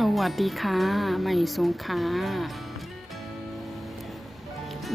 สวัสดีค่ะใหม่สงขลา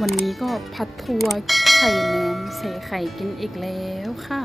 วันนี้ก็พัดทัวร์ไข่แหนมใส่ไข่กินอีกแล้วค่ะ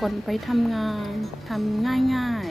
ก่อนไปทำงานทำง่าย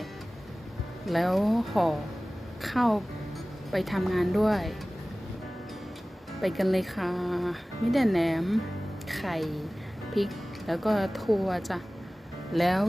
ๆ แล้วห่อเข้าวไปทำงานด้วย ไปกันเลยค่ะมิแต่แหนมไข่พริก แล้วก็ถั่วจ้ะแล้ว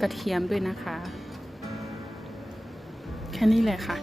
กระเทียมด้วยนะคะ ค่นี้แหละค่ะ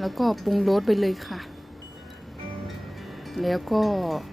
แล้วก็ปรุงรสไปเลยค่ะ แล้วก็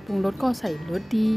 ปรุงรสก็ใส่รสดี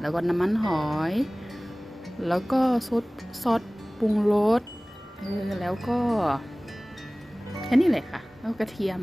แล้วก็น้ำมันหอย แล้วก็ซดซอสปรุงรสเออแล้วก็แค่นี้แหละค่ะ แล้วกระเทียม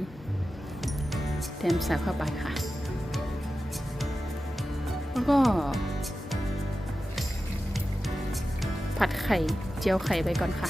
เตรียมใส่เข้าไปค่ะ แล้วก็ ผัดไข่เจียวไข่ไปก่อนค่ะ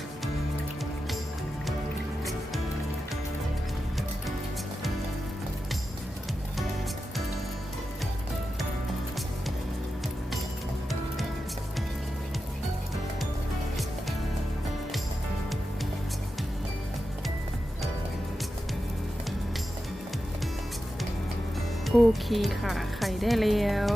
โอเคค่ะ ไข่ได้แล้ว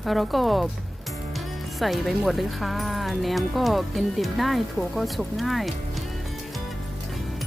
แล้วเราก็ใส่ไปหมดเลยค่ะ แหนมก็เป็นดิบได้ ถั่วก็สุกง่าย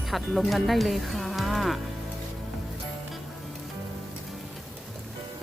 ผัดลมกันได้เลยค่ะ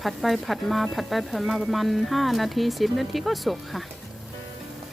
ผัดไปผัดมาผัดไปผัดมาประมาณ 5 นาที 10 นาทีก็สุกค่ะ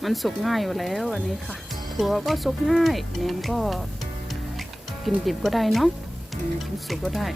มันสุกง่ายอยู่แล้วอันนี้ค่ะ ถั่วก็สุกง่าย แหนมก็กินดิบก็ได้เนาะกินสุกก็ได้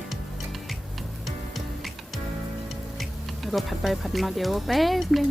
ก็ผัดไปผัดมาเดี๋ยวแป๊บนึง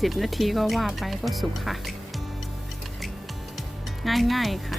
สิบนาทีก็ว่าไปก็สุกค่ะ ง่ายๆค่ะ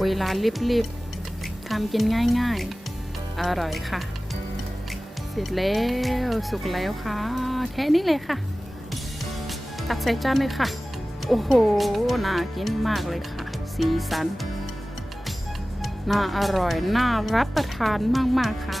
เวลารีบๆทำกินง่ายๆ อร่อยค่ะ เสร็จแล้วสุกแล้วค่ะ แค่นี้เลยค่ะ ตักใส่จานเลยค่ะ โอ้โห น่ากินมากเลยค่ะ สีสัน น่าอร่อย น่ารับประทานมากๆค่ะ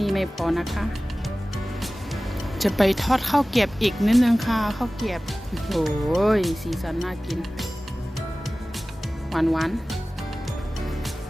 นี้ไม่พอนะคะ จะไปทอดข้าวเกรียบอีกนิดนึงค่ะข้าวเกรียบโอ้ยสีสันน่ากิน หวานหวาน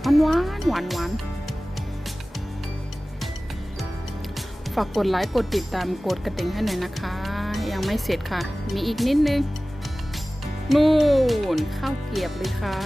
หวานหวานหวานหวานฝากกดไลค์กดติดตามกดกระดิ่งให้หน่อยนะคะ ยังไม่เสร็จค่ะ มีอีกนิดนึงนู่นข้าวเกรียบเลยค่ะ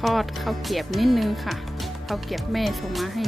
ทอดข้าวเกรียบนิดนึงค่ะ ข้าวเกรียบแม่ส่งมาให้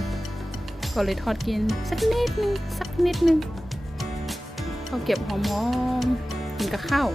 ก็เลยทอดกินสักนิดนึงสักนิดนึงข้าวเกรียบหอมๆกินกับข้าว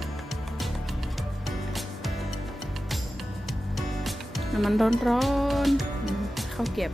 น้ำมันร้อนๆข้าวเกรียบ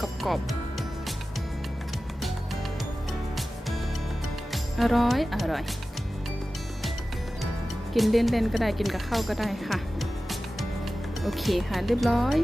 กรอบๆอร่อยอร่อย กินเล่นๆก็ได้กินกับข้าวก็ได้ค่ะ โอเคค่ะเรียบร้อย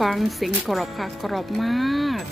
ฟังเสียงกรอบค่ะกรอบมาก